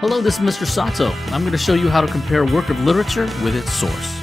Hello, this is Mr. Sato. I'm going to show you how to compare a work of literature with its source.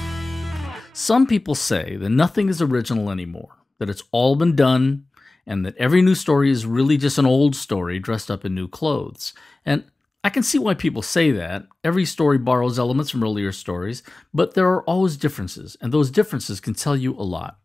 Some people say that nothing is original anymore, that it's all been done, and that every new story is really just an old story dressed up in new clothes. And I can see why people say that. Every story borrows elements from earlier stories, but there are always differences, and those differences can tell you a lot.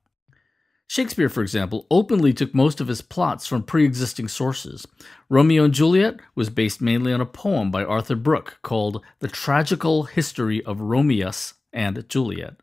Shakespeare, for example, openly took most of his plots from pre existing sources. Romeo and Juliet was based mainly on a poem by Arthur Brooke called The Tragical History of Romeus and Juliet.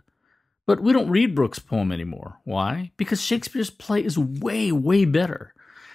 But we don't read Brooke's poem anymore. Why? Because Shakespeare's play is way, way better.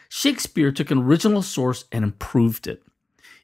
Shakespeare took an original source and improved it.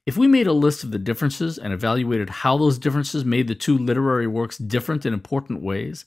If we made a list of the differences and evaluated how those differences made the two literary works different in important ways,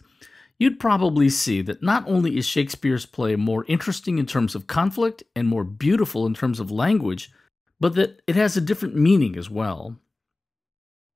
you'd probably see that not only is Shakespeare's play more interesting in terms of conflict and more beautiful in terms of language, but that it has a different meaning as well.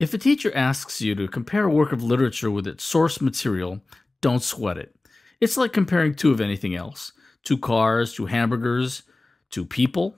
If a teacher asks you to compare a work of literature with its source material, don't sweat it. It's like comparing two of anything else two cars, two hamburgers, two people.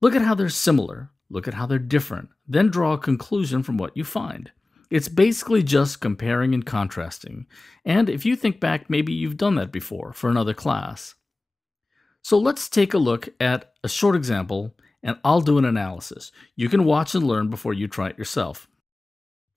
Look at how they're similar, look at how they're different, then draw a conclusion from what you find. It's basically just comparing and contrasting. And if you think back, maybe you've done that before for another class. So let's take a look at a short example and I'll do an analysis. You can watch and learn before you try it yourself.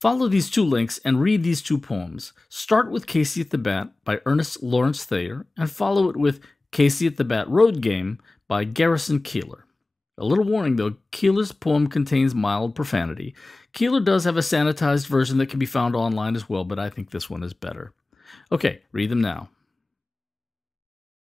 Follow these two links and read these two poems. Start with Casey at the Bat by Ernest Lawrence Thayer and follow it with Casey at the Bat Road Game by Garrison Keillor. A little warning though, Keillor's poem contains mild profanity. Keillor does have a sanitized version that can be found online as well, but I think this one is better. Okay, read them now.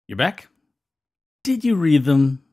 You're back? Did you read them?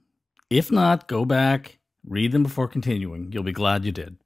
If not, go back, read them before continuing. You'll be glad you did.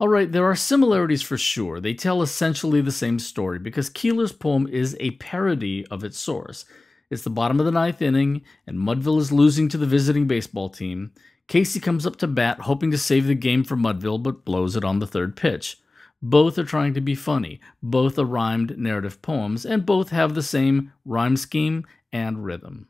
Alright, there are similarities for sure. They tell essentially the same story because Keillor's poem is a parody of its source. It's the bottom of the ninth inning, and Mudville is losing to the visiting baseball team. Casey comes up to bat, hoping to save the game for Mudville, but blows it on the third pitch. Both are trying to be funny, both are rhymed narrative poems, and both have the same rhyme scheme and rhythm.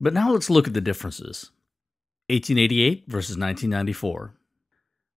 But now let's look at the differences 1888 versus 1994.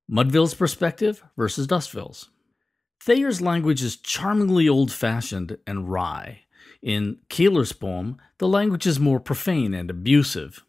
Mudville's perspective versus Dustville's. Thayer's language is charmingly old fashioned and wry. In Keillor's poem, the language is more profane and abusive.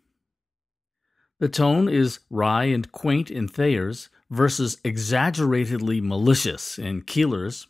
The tone is wry and quaint in Thayer's versus exaggeratedly malicious in Keillor's.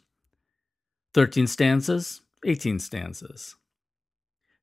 13 stanzas, 18 stanzas.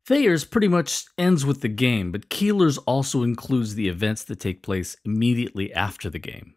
Thayer's pretty much ends with the game, but Keillor's also includes the events that take place immediately after the game.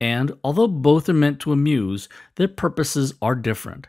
And although both are meant to amuse, their purposes are different.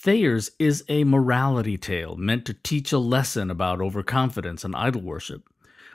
Thayer's is a morality tale meant to teach a lesson about overconfidence and idol worship,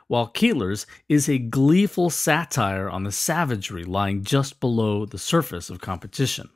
while Keillor's is a gleeful satire on the savagery lying just below the surface of competition.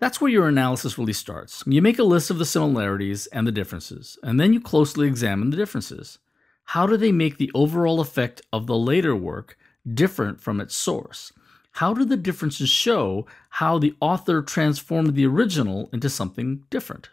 That's where your analysis really starts. You make a list of the similarities and the differences, and then you closely examine the differences. How do they make the overall effect of the later work different from its source? How do the differences show how the author transformed the original into something different?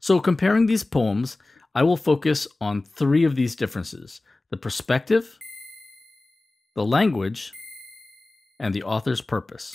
So, comparing these poems, I will focus on three of these differences the perspective, the language, and the author's purpose.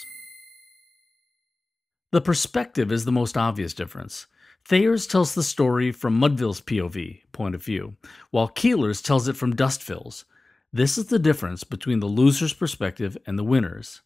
The perspective is the most obvious difference. Thayer's tells the story from Mudville's POV, point of view, while Keillor's tells it from Dustville's. This is the difference between the loser's perspective and the winner's.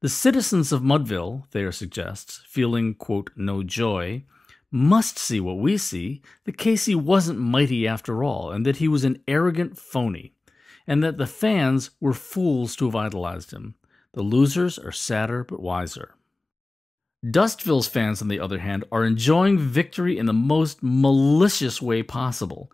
The citizens of Mudville, Thayer suggests, feeling, quote, no joy, must see what we see that Casey wasn't mighty after all, and that he was an arrogant phony, and that the fans were fools to have idolized him. The losers are sadder but wiser. Dustville's fans, on the other hand, are enjoying victory in the most malicious way possible.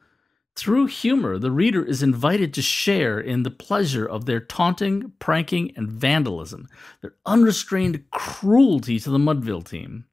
Through humor, the reader is invited to share in the pleasure of their taunting, pranking, and vandalism, their unrestrained cruelty to the Mudville team.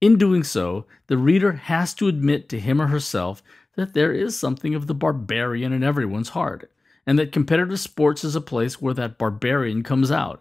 In doing so, the reader has to admit to him or herself that there is something of the barbarian in everyone's heart, and that competitive sports is a place where that barbarian comes out,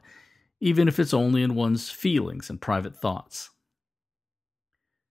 even if it's only in one's feelings and private thoughts.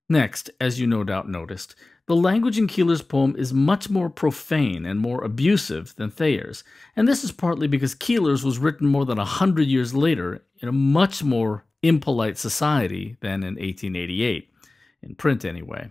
Next, as you no doubt noticed, The language in Keillor's poem is much more profane and more abusive than Thayer's, and this is partly because Keillor's was written more than a hundred years later in a much more impolite society than in 1888, in print anyway.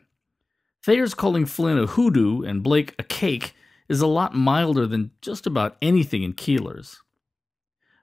Thayer's calling Flynn a hoodoo and Blake a cake is a lot milder than just about anything in Keillor's.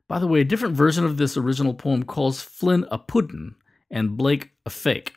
By the way, a different version of this original poem calls Flynn a puddin' and Blake a fake.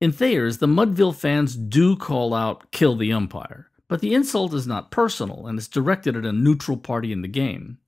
In Thayer's, the Mudville fans do call out kill the umpire, but the insult is not personal and is directed at a neutral party in the game.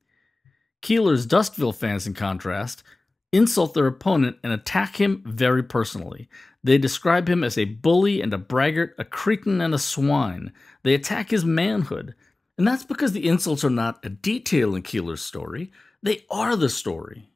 Keillor's Dustville fans, in contrast, insult their opponent and attack him very personally. They describe him as a bully and a braggart, a cretin and a swine. They attack his manhood. And that's because the insults are not a detail in Keillor's story, they are the story.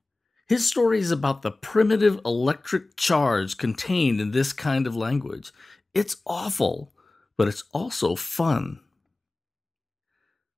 His story is about the primitive electric charge contained in this kind of language. It's awful, but it's also fun.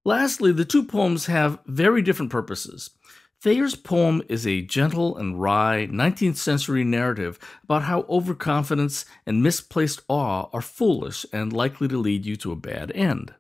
Lastly, the two poems have very different purposes. Thayer's poem is a gentle and wry 19th century narrative about how overconfidence and misplaced awe are foolish and likely to lead you to a bad end.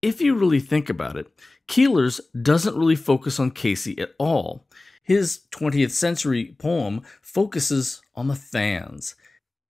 If you really think about it, Keillor's doesn't really focus on Casey at all. His 20th century poem focuses on the fans.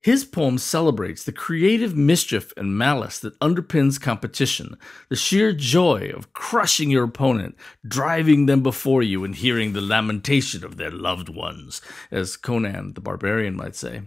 His poem celebrates the creative mischief and malice that underpins competition, the sheer joy of crushing your opponent, driving them before you, and hearing the lamentation of their loved ones, as Conan the Barbarian might say.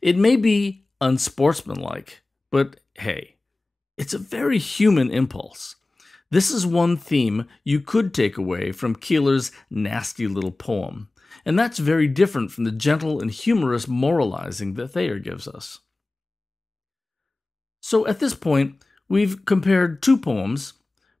It may be unsportsmanlike, but hey, it's a very human impulse. This is one theme you could take away from Keillor's nasty little poem and that's very different from the gentle and humorous moralizing that Thayer gives us. So at this point, we've compared two poems,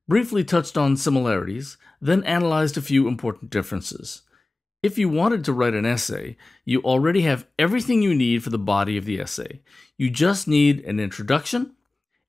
briefly touched on similarities, then analyzed a few important differences. If you wanted to write an essay, you already have everything you need for the body of the essay. You just need an introduction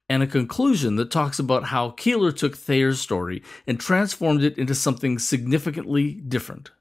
and a conclusion that talks about how Keillor took Thayer's story and transformed it into something significantly different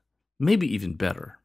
maybe even better.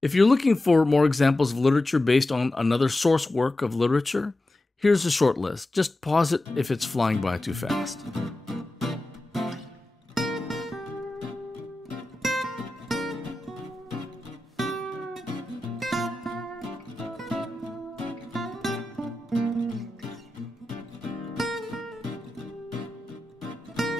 If you're looking for more examples of literature based on another source work of literature, here's a short list. Just pause it if it's flying by too fast.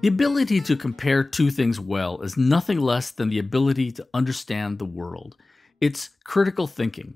The ability to compare two things well is nothing less than the ability to understand the world. It's critical thinking.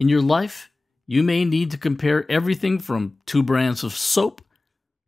In your life, you may need to compare everything from two brands of soap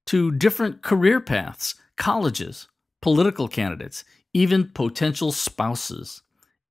to different career paths, colleges, political candidates, even potential spouses.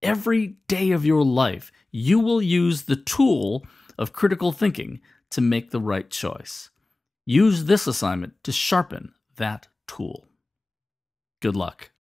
Every day of your life, you will use the tool of critical thinking to make the right choice. Use this assignment to sharpen that tool. Good luck.